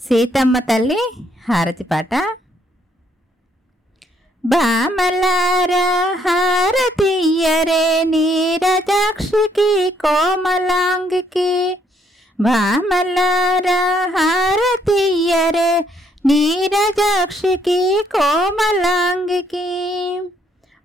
సీతమ్మ తల్లి హారతి పాట. బామలారా హారతియ్యరే నీరజాక్షికి కోమలాంగికి. భామలారా హారతియ్యరే నీరజాక్షికి కోమలాంగికి.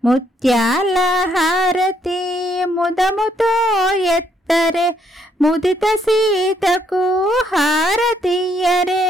ముత్యాల హారతి ముదముతో ఎత్తరే ముదిత సీతకు హారతియ్యరే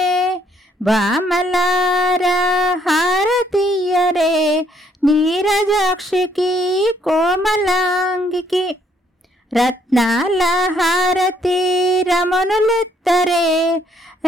బామలారా హారతియ్యరే నీరజాక్షికి కోమలాంగికి రత్నాల హారతి రమణులెత్తరే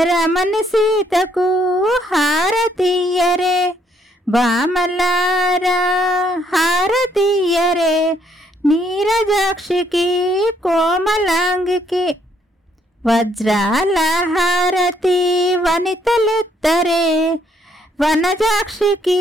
రమణ సీతకు హారతియ్యరే బామలారా హారతియ్యరే నీరజాక్షికి కోమలాంగికి వజ్రాల హారతి వనితలెత్తరే వనజాక్షికి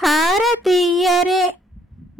హారతియ్యరే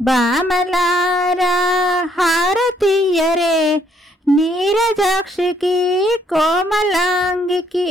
బామలారా హారతియ్యరే నీరజాక్షికి కోమలాంగికి